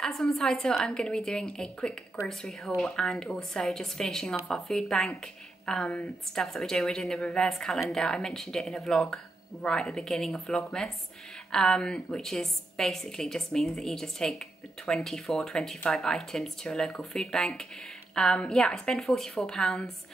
As from the title, I'm going to be doing a quick grocery haul and also just finishing off our food bank um, stuff that we're doing. We're doing the reverse calendar. I mentioned it in a vlog right at the beginning of Vlogmas, um, which is basically just means that you just take 24, 25 items to a local food bank. Um, yeah, I spent £44.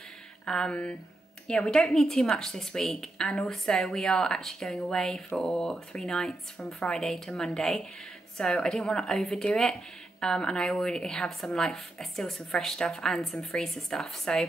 Um, yeah, we don't need too much this week. And also we are actually going away for three nights from Friday to Monday so I didn't want to overdo it. Um, and I already have some like still some fresh stuff and some freezer stuff. So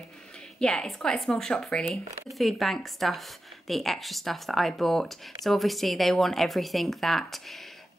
yeah, it's quite a small shop really. The food bank stuff, the extra stuff that I bought. So obviously they want everything that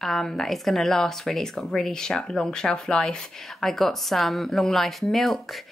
um, that is going to last really. It's got really sh long shelf life. I got some long life milk.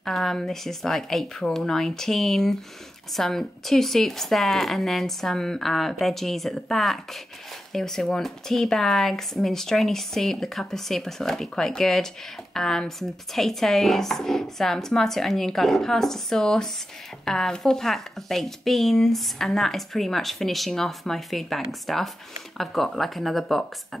Um, this is like April 19 some two soups there and then some uh, veggies at the back. They also want tea bags, minestrone soup, the cup of soup, I thought that'd be quite good. Um, some potatoes, some tomato, onion, garlic pasta sauce, um, four pack of baked beans, and that is pretty much finishing off my food bank stuff. I've got like another box at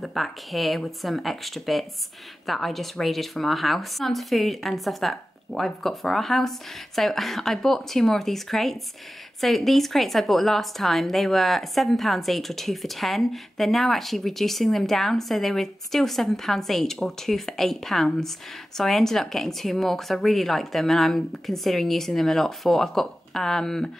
the back here with some extra bits that I just raided from our house. On to food and stuff that I've got for our house. So I bought two more of these crates. So these crates I bought last time, they were seven pounds each or two for 10. They're now actually reducing them down. So they were still seven pounds each or two for eight pounds. So I ended up getting two more because I really like them and I'm considering using them a lot for, I've got, um,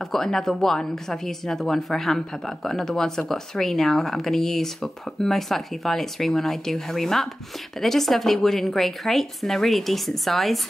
I've got another one because I've used another one for a hamper, but I've got another one, so I've got three now that I'm going to use for most likely Violet's room when I do her room up. But they're just lovely wooden grey crates and they're really decent size.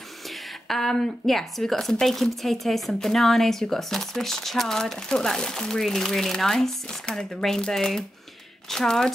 Um, yeah, so we've got some baking potatoes, some bananas, we've got some Swiss chard. I thought that looked really, really nice. It's kind of the rainbow chard.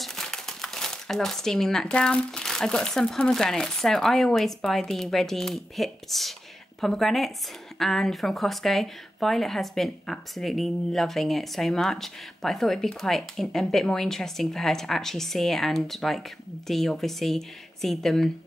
I love steaming that down. I've got some pomegranates. So I always buy the ready pipped pomegranates and from Costco. Violet has been absolutely loving it so much, but I thought it'd be quite in, a bit more interesting for her to actually see it and like D obviously seed them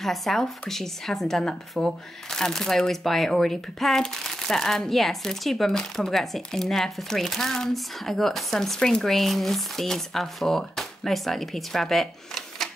herself because she hasn't done that before because um, I always buy it already prepared. But um, yeah, so there's two pomegranates in there for three pounds. I got some spring greens. These are for most likely Peter Rabbit.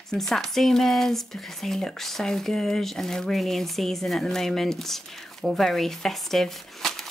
Some satsumas because they look so good and they're really in season at the moment or very festive.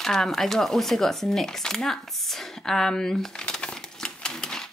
Um, I got also got some mixed nuts. Um,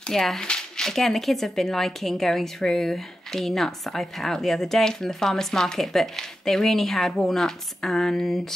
yeah, again, the kids have been liking going through the nuts that I put out the other day from the farmer's market, but they only had walnuts and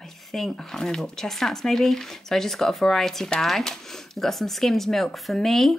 I think, I can't remember, chestnuts maybe. So I just got a variety bag. I got some skimmed milk for me.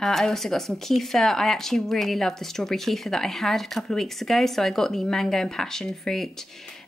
Uh, I also got some kefir. I actually really love the strawberry kefir that I had a couple of weeks ago. So I got the mango and passion fruit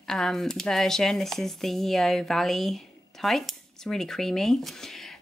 um, version. This is the Yeo Valley type. It's really creamy.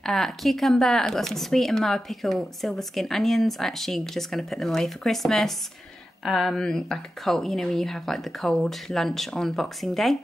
Uh, cucumber, I've got some sweet and mild pickle silver skin onions. I actually just going to put them away for Christmas. Um, like a cold, you know, when you have like the cold lunch on Boxing Day.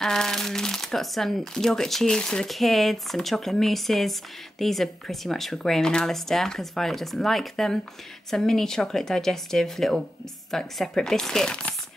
Um, got some yogurt tubes for the kids, some chocolate mousses. These are pretty much for Graham and Alistair because Violet doesn't like them. Some mini chocolate digestive little like separate biscuits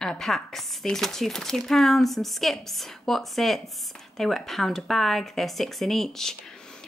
uh, packs. These were two for two pounds. Some skips, Wotsits. They were a pound a bag. They're six in each.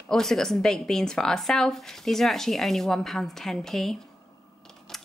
Also got some baked beans for ourselves. These are actually only one pound 10p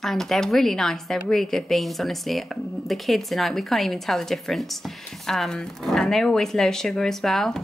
and they're really nice. They're really good beans honestly. The kids and I we can't even tell the difference. Um, and they're always low sugar as well.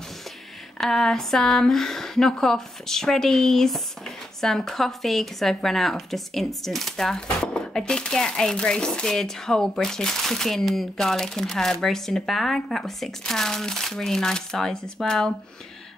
Uh, some knockoff shreddies some coffee because I've run out of just instant stuff. I did get a roasted whole British chicken garlic and herb roast in a bag. That was six pounds. Really nice size as well.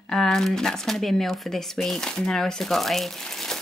Um, that's going to be a meal for this week. And then I also got a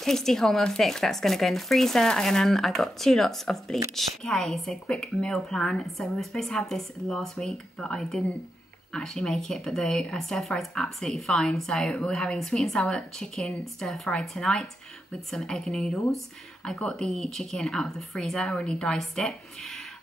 tasty wholemeal thick that's going to go in the freezer. And then I got two lots of bleach. Okay, so quick meal plan. So we were supposed to have this last week, but I didn't actually make it. But the uh, stir fry is absolutely fine. So we're having sweet and sour chicken stir fry tonight with some egg noodles. I got the chicken out of the freezer, I already diced it.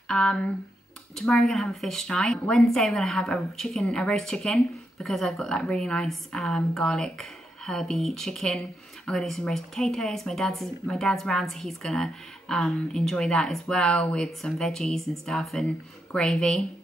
Um, tomorrow we're gonna have a fish night. Wednesday we're gonna have a chicken, a roast chicken because I've got that really nice um, garlic herby chicken. I'm gonna do some roast potatoes. My dad's my dad's around, so he's gonna um, enjoy that as well with some veggies and stuff and gravy.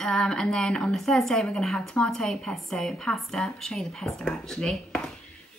Um, and then on the Thursday, we're gonna have tomato, pesto, pasta. I'll show you the pesto actually.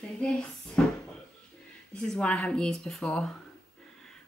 So this, this is one I haven't used before.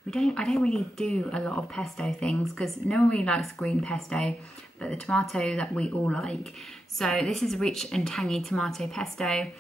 we don't, I don't really do a lot of pesto things because no one really likes green pesto, but the tomato that we all like. So this is rich and tangy tomato pesto.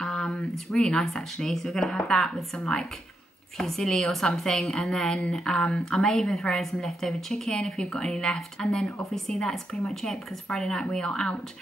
Um, it's really nice actually. So we're gonna have that with some like fusilli or something and then um, I may even throw in some leftover chicken if we've got any left. And then obviously that's pretty much it because Friday night we are out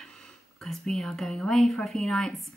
because we are going away for a few nights.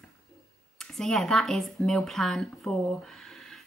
So yeah that is meal plan for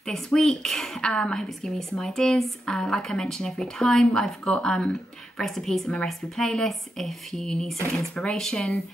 this week. Um, I hope it's giving you some ideas. Uh, like I mention every time I've got um, recipes on my recipe playlist if you need some inspiration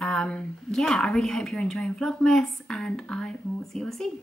um, yeah I really hope you're enjoying Vlogmas and I will see you all soon